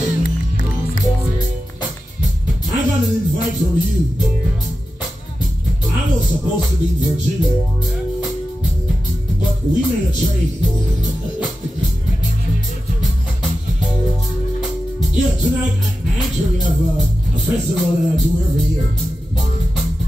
I got an invite from you. I was supposed to be in Virginia, but we made a trade. yeah, tonight I actually have a, a festival that I do every year.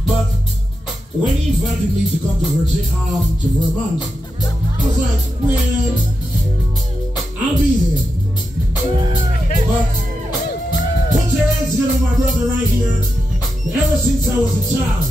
But when he invited me to come to Virginia, um, to Vermont, I was like, man, my brother, right here. Ever since I was a child,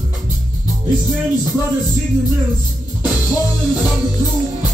his name is Brother Sidney Mills, calling from the